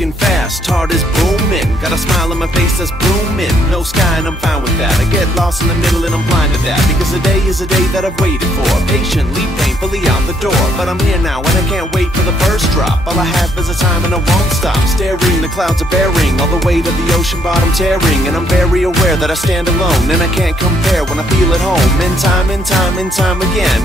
Fast, heart is booming. Got a smile on my face that's blooming. No sky and I'm fine with that. I get lost in the middle and I'm blind to that. Because the day is a day that I've waited for. Patiently, painfully out the door. But I'm here now and I can't wait for the first drop. All I have is a time and I won't stop. Staring, the clouds are bearing. All the weight of the ocean bottom tearing. And I'm very aware that I stand alone. And I can't compare when I feel at home. And time and time and time again.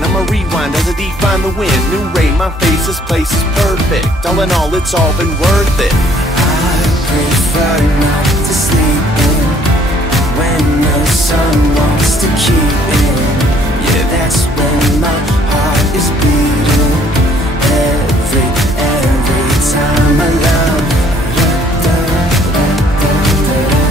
I'ma rewind as I define the wind. New rain, my face, this place is perfect. All in all, it's all been worth it. I prefer not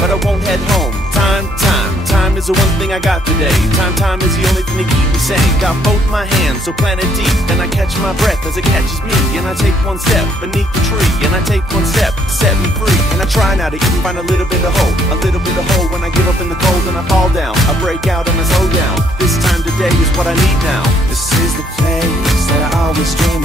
but I won't head home. Time, time, time is the one thing I got today. Time, time is the only thing to keep me sane. Got both my hands so planted deep, and I catch my breath as it catches me. And I take one step beneath the tree, and I take one step set me free. And I try now to even find a little bit of hope, a little bit of hope when I give up in the cold and I fall down. I break out and I slow down. This time today is what I need now. This is the place that I always dream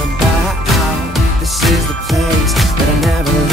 about. This is the place that I never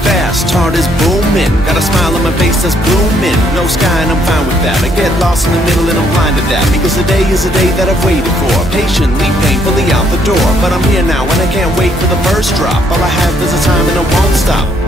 fast, heart is booming. Got a smile on my face that's blooming. No sky and I'm fine with that. I get lost in the middle and I'm blind to that. Because today is a day that I've waited for. Patiently, painfully out the door. But I'm here now and I can't wait for the first drop. All I have is a time and I won't stop.